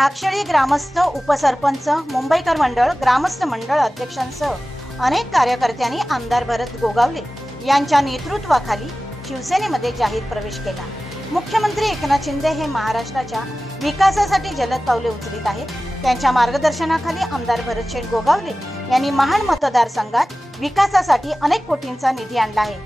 लाक्षळी ग्रामस्थ उपसरपंच मुंबईकर मंडळ ग्रामस्थ मंडळ अध्यक्षांसह अनेक कार्यकर्त्यांनी आमदार भरत गोगावले यांच्या नेतृत्वाखाली शिवसेनेमध्ये जाहीर प्रवेश केला. मुख्यमंत्री एकनाथ शिंदे हे महाराष्ट्राच्या विकासासाठी जलद पावले उचलित आहेत. त्यांच्या मार्गदर्शनाखाली आमदार भरत शेठ गोगावले यांनी महाड मतदारसंघात विकासासाठी अनेक कोटींचा निधी आणला आहे.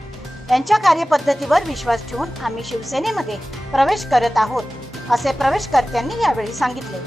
त्यांच्या कार्यपद्धतीवर विश्वास ठेवून आम्ही शिवसेनेमध्ये प्रवेश करत आहोत. असे प्रवेशकर्त्यांनी यावेळी सांगितले.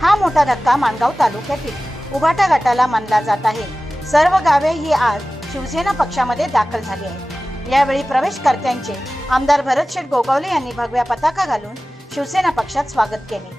हा मोठा धक्का माणगाव तालुक्यातील उभाटा गटाला मानला जात आहे. सर्व गावे ही आज शिवसेना पक्षामध्ये दाखल झाली आहेत यावेळी प्रवेशकर्त्यांचे आमदार भरत शेठ गोगावले यांनी भगव्या पताका घालून शिवसेना पक्षात स्वागत केले.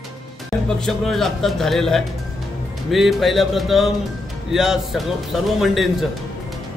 पक्षप्रवेश आत्ताच झालेला आहे. मी पहिल्या प्रथम या सगळ सर्व मंडळींचं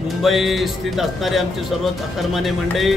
मुंबई स्थित असणारे आमचे सर्व अकरमाने मंडळी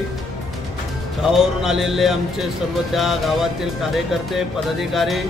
गावावरून आलेले आमचे सर्व त्या गावातील कार्यकर्ते पदाधिकारी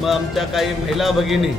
मग आमच्या काही महिला भगिनी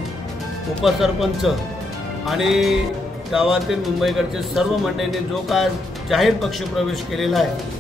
उपसरपंच आणि गावातील मुंबईकडचे सर्व मंडळींनी जो काय जाहीर पक्षप्रवेश केलेला आहे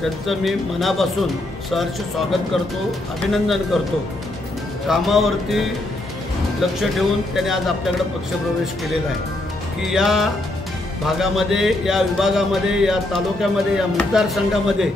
त्यांचं मी मनापासून सहर्ष स्वागत करतो अभिनंदन करतो. कामावरती लक्ष ठेवून त्याने आज आपल्याकडं पक्षप्रवेश केलेला आहे. की या भागामध्ये या विभागामध्ये या तालुक्यामध्ये या मतदारसंघामध्ये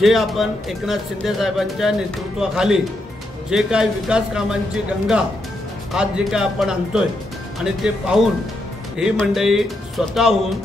जे आपण एकनाथ शिंदेसाहेबांच्या नेतृत्वाखाली जे काय विकास कामांची गंगा आज जे काय आपण आणतो आहे आणि ते पाहून ही मंडळी स्वतःहून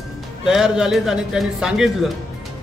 तयार झालीत आणि त्यांनी सांगितलं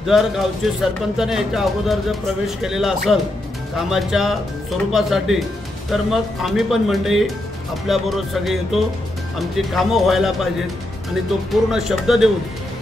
जर गावचे सरपंचाने याच्या अगोदर जर प्रवेश केलेला असेल कामाच्या स्वरूपासाठी तर मग आम्ही पण मंडळी आपल्याबरोबर सगळे येतो. आमची कामं व्हायला पाहिजेत. आणि तो पूर्ण शब्द देऊन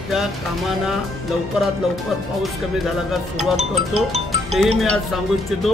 त्या कामांना लवकरात लवकर पाऊस कमी झाला का सुरुवात करतो तेही मी आज सांगू इच्छितो.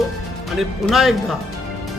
आणि पुन्हा एकदा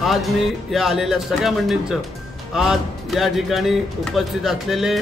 आज मी या आलेल्या सगळ्या मंडळींचं आज या ठिकाणी उपस्थित असलेले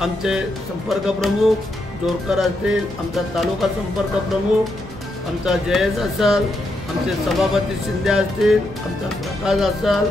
आमचे संपर्क प्रमुख जोरकर असतील आमचा तालुका संपर्क प्रमुख आमचा जयेश असाल आमचे सभापती शिंदे असतील आमचा प्रकाश असाल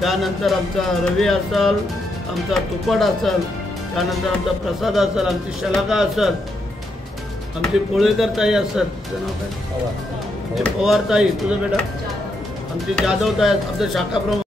त्यानंतर आमचा रवी असाल आमचा तुपट असाल त्यानंतर आमचा प्रसाद असल आमची शलाका असल आमची पोळेकर ताई नाव काय आमची पवार ताई तुझं बेटा? आमची जाधव ताई आमचं शाखा प्रमुख.